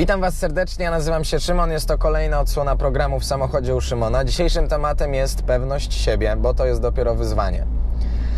Witam Was serdecznie, ja nazywam się Szymon, jest to kolejna odsłona programu w samochodzie u Szymona. Dzisiejszym tematem jest pewność siebie, bo to jest dopiero wyzwanie.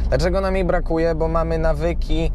Dlaczego nam jej brakuje? Bo mamy nawyki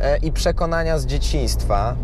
e, i przekonania z dzieciństwa.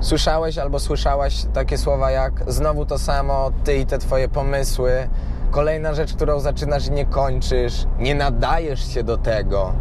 Słyszałeś albo słyszałaś takie słowa jak znowu to samo, ty i te twoje pomysły, kolejna rzecz, którą zaczynasz i nie kończysz, nie nadajesz się do tego.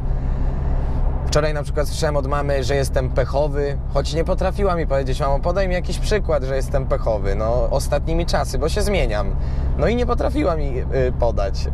Wczoraj na przykład słyszałem od mamy, że jestem pechowy, choć nie potrafiła mi powiedzieć, mamo, podaj mi jakiś przykład, że jestem pechowy, no ostatnimi czasy, bo się zmieniam. No i nie potrafiła mi y, podać.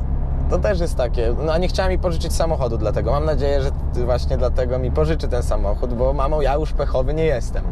To też jest takie, no a nie chciała mi pożyczyć samochodu dlatego. Mam nadzieję, że właśnie dlatego mi pożyczy ten samochód, bo mamo, ja już pechowy nie jestem.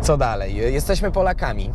Co dalej? Jesteśmy Polakami,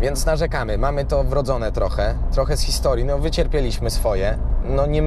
więc narzekamy. Mamy to wrodzone trochę, trochę z historii. No wycierpieliśmy swoje. No, nie,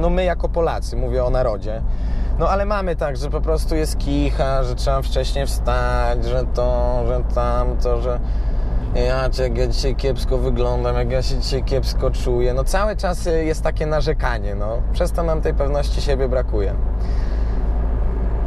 no my jako Polacy, mówię o narodzie. No ale mamy tak, że po prostu jest kicha, że trzeba wcześniej wstać, że to, że tamto, że ja, jak ja dzisiaj kiepsko wyglądam, jak ja się dzisiaj kiepsko czuję. No cały czas jest takie narzekanie, no. Przez to nam tej pewności siebie brakuje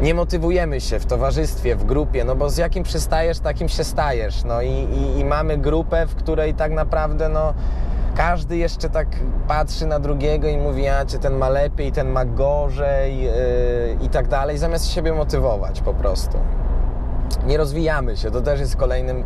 nie motywujemy się w towarzystwie, w grupie, no bo z jakim przystajesz, takim się stajesz. No i, i, i, mamy grupę, w której tak naprawdę no, każdy jeszcze tak patrzy na drugiego i mówi, a ten ma lepiej, ten ma gorzej yy, i tak dalej, zamiast siebie motywować po prostu. Nie rozwijamy się, to też jest kolejnym,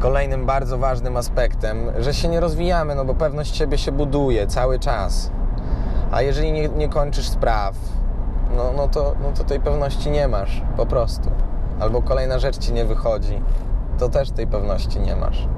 kolejnym bardzo ważnym aspektem, że się nie rozwijamy, no bo pewność siebie się buduje cały czas. A jeżeli nie, nie kończysz spraw, no, no, to, no to tej pewności nie masz, po prostu. Albo kolejna rzecz ci nie wychodzi, to też tej pewności nie masz.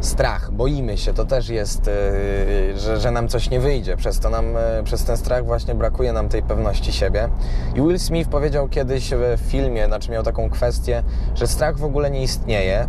Strach, boimy się, to też jest, yy, że, że nam coś nie wyjdzie. Przez, to nam, yy, przez ten strach właśnie brakuje nam tej pewności siebie. I Will Smith powiedział kiedyś w filmie, znaczy miał taką kwestię, że strach w ogóle nie istnieje,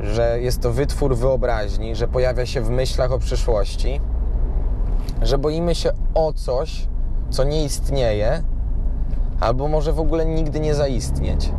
że jest to wytwór wyobraźni, że pojawia się w myślach o przyszłości, że boimy się o coś, co nie istnieje, albo może w ogóle nigdy nie zaistnieć.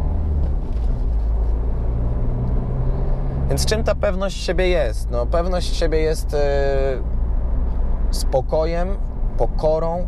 Więc czym ta pewność siebie jest? No, pewność siebie jest yy, spokojem, pokorą,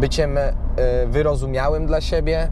byciem yy, wyrozumiałym dla siebie,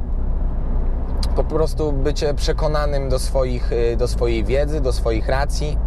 po prostu bycie przekonanym do, swoich, yy, do swojej wiedzy, do swoich racji.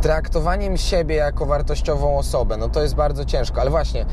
Traktowaniem siebie jako wartościową osobę, no to jest bardzo ciężko, ale właśnie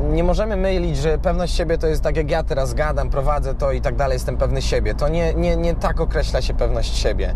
nie możemy mylić, że pewność siebie to jest tak jak ja teraz gadam, prowadzę to i tak dalej, jestem pewny siebie. To nie, nie, nie tak określa się pewność siebie.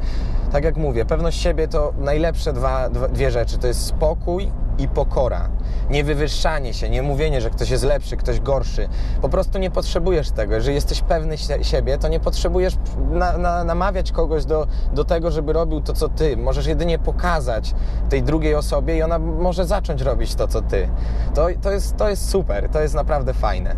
Tak jak mówię, pewność siebie to najlepsze dwa, dwie rzeczy. To jest spokój i pokora. Nie wywyższanie się, nie mówienie, że ktoś jest lepszy, ktoś gorszy. Po prostu nie potrzebujesz tego. Jeżeli jesteś pewny siebie, to nie potrzebujesz na, na, namawiać kogoś do, do tego, żeby robił to, co ty. Możesz jedynie pokazać tej drugiej osobie i ona może zacząć robić to, co ty. To, to, jest, to jest super, to jest naprawdę fajne.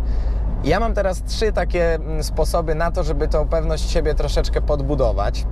Ja mam teraz trzy takie mm, sposoby na to, żeby tą pewność siebie troszeczkę podbudować.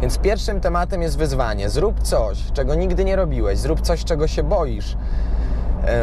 Więc pierwszym tematem jest wyzwanie. Zrób coś, czego nigdy nie robiłeś. Zrób coś, czego się boisz.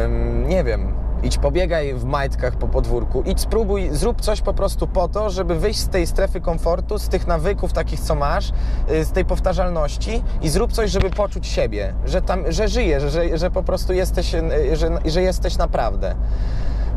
Um, nie wiem, idź pobiegaj w majtkach po podwórku, idź spróbuj, zrób coś po prostu po to, żeby wyjść z tej strefy komfortu, z tych nawyków takich, co masz, y, z tej powtarzalności i zrób coś, żeby poczuć siebie, że, tam, że żyjesz, że, że po prostu jesteś, y, że, że jesteś naprawdę.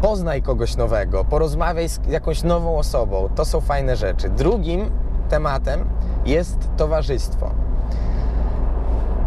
Poznaj kogoś nowego, porozmawiaj z jakąś nową osobą, to są fajne rzeczy. Drugim tematem jest towarzystwo.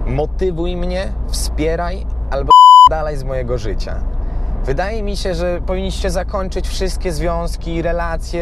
Motywuj mnie, wspieraj albo dalej z mojego życia. Wydaje mi się, że powinniście zakończyć wszystkie związki, relacje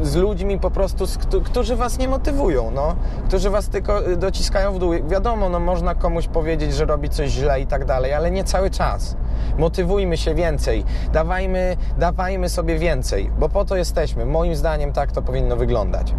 yy, z ludźmi po prostu, którzy was nie motywują, no, którzy was tylko y, dociskają w dół. Wiadomo, no, można komuś powiedzieć, że robi coś źle i tak dalej, ale nie cały czas. Motywujmy się więcej, dawajmy, dawajmy sobie więcej, bo po to jesteśmy. Moim zdaniem tak to powinno wyglądać.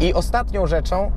I ostatnią rzeczą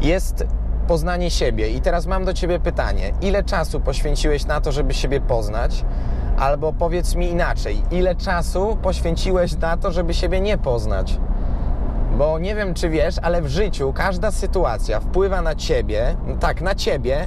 jest poznanie siebie. I teraz mam do Ciebie pytanie: ile czasu poświęciłeś na to, żeby siebie poznać? Albo powiedz mi inaczej, ile czasu poświęciłeś na to, żeby siebie nie poznać? Bo nie wiem, czy wiesz, ale w życiu każda sytuacja wpływa na ciebie, tak, na ciebie,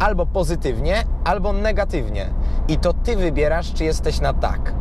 albo pozytywnie, albo negatywnie. I to ty wybierasz, czy jesteś na tak.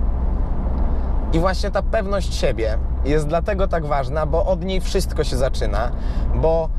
I właśnie ta pewność siebie jest dlatego tak ważna, bo od niej wszystko się zaczyna, bo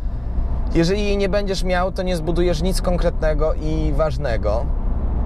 jeżeli jej nie będziesz miał, to nie zbudujesz nic konkretnego i ważnego.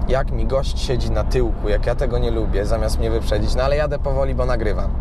jak mi gość siedzi na tyłku, jak ja tego nie lubię, zamiast mnie wyprzedzić, no ale jadę powoli, bo nagrywam.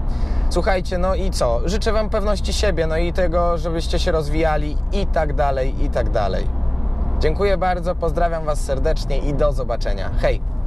Słuchajcie, no i co? Życzę Wam pewności siebie, no i tego, żebyście się rozwijali i tak dalej, i tak dalej. Dziękuję bardzo, pozdrawiam Was serdecznie i do zobaczenia. Hej!